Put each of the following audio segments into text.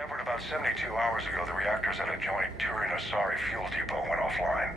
Shepard, about 72 hours ago, the reactors at a joint Turian-Asari fuel depot went offline.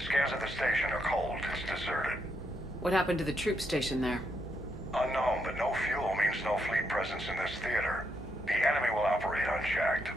Scans at the station are cold. It's deserted. What happened to the troop station there? Unknown, but no fuel means no fleet presence in this theater. The enemy will operate unchecked.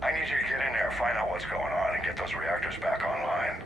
I need you to get in there, find out what's going on, and get those reactors back online.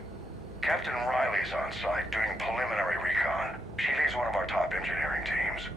Captain Riley's on site doing preliminary recon. She leads one of our top engineering teams.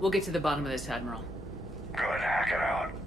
We'll get to the bottom of this, Admiral. Good, Hackett out.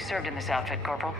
You served in this outfit, Corporal?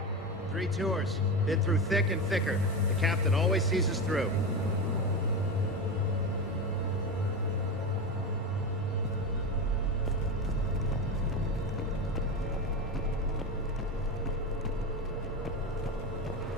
Three tours. Been through thick and thicker. The captain always sees us through.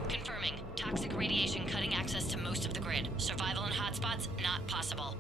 Confirming. Toxic radiation cutting access to most of the grid. Survival in hotspots not possible.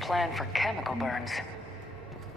Plan for chemical burns.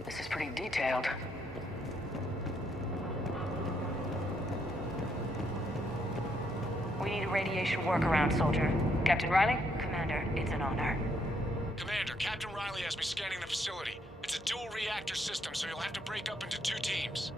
This is pretty detailed. We need a radiation workaround, soldier. Captain Riley? Commander, it's an honor. Commander, Captain Riley has me scanning the facility. It's a dual reactor system, so you'll have to break up into two teams.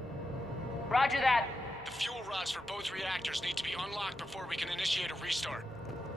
Roger that. The fuel rods for both reactors need to be unlocked before we can initiate a restart.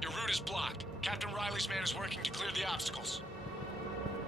Your route is blocked. Captain Riley's man is working to clear the obstacles.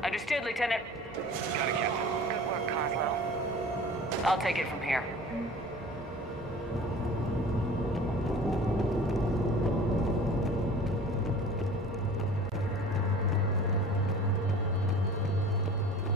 Understood, Lieutenant. Got it, Captain. Good work, Coslow. I'll take it from here.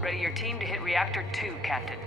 Ready your team to hit Reactor 2, Captain.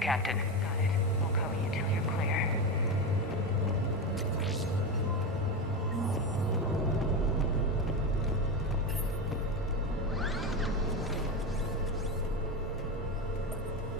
Captain. Got it. We'll cover you till you're clear.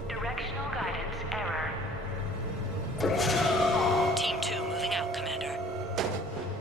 Directional guidance error. Team 2 moving out, Commander.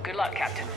Good luck, Captain.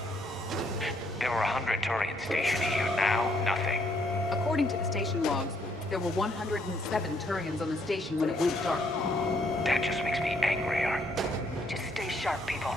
There were a hundred Turians stationed here. Now, nothing. According to the station logs, there were 107 Turians on the station when it went dark. That just makes me angrier. Just stay sharp, people.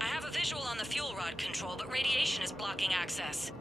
I have a visual on the fuel rod control, but radiation is blocking access.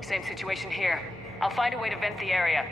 Same situation here. I'll find a way to vent the area.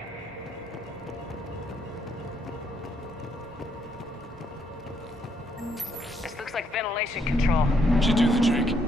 This looks like ventilation control. Should do the trick.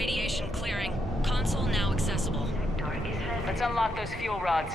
Radiation clearing. Console now accessible. Let's unlock those fuel rods.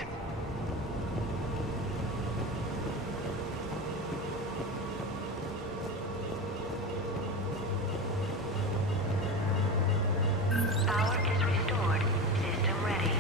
Power is restored. System ready.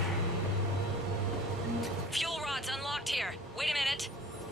Fuel rods unlocked here. Wait a minute.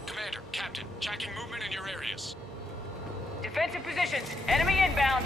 Commander, Captain, tracking movement in your areas. Defensive positions. Enemy inbound.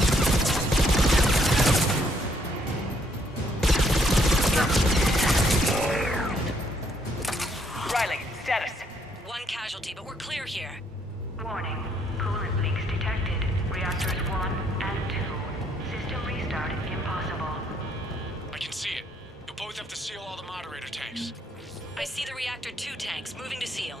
Reactor 2 tanks moving to seal.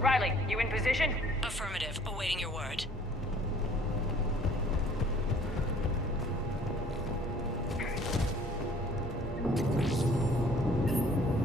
Riley, you in position? Affirmative, awaiting your word.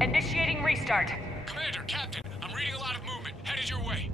Initiating restart. Commander, Captain, I'm reading a lot of movement. Headed your way.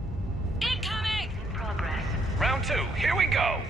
Incoming! In progress. Round two, here we go.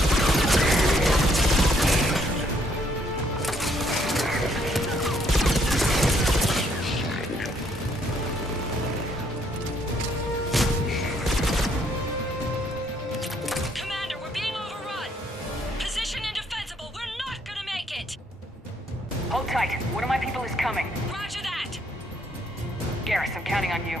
Garrus, I'm counting on you.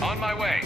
On my way.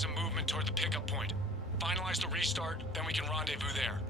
Some movement toward the pickup point. Finalize the restart, then we can rendezvous there.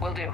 Will do.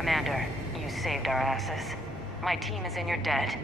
Commander, you saved our asses. My team is in your debt.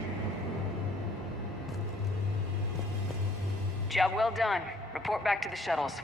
Job well done. Report back to the shuttles.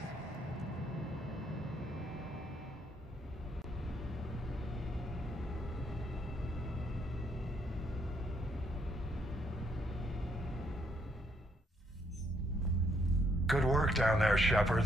Good work down there, Shepard.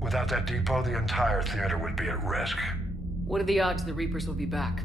Without that depot, the entire theater would be at risk. What are the odds the Reapers will be back?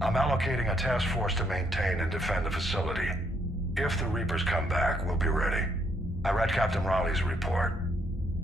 I'm allocating a task force to maintain and defend the facility. If the Reapers come back, we'll be ready. I read Captain Riley's report.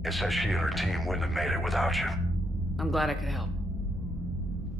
It says she and her team wouldn't have made it without you. I'm glad I could help.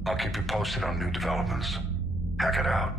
I'll keep you posted on new developments. Hackett out.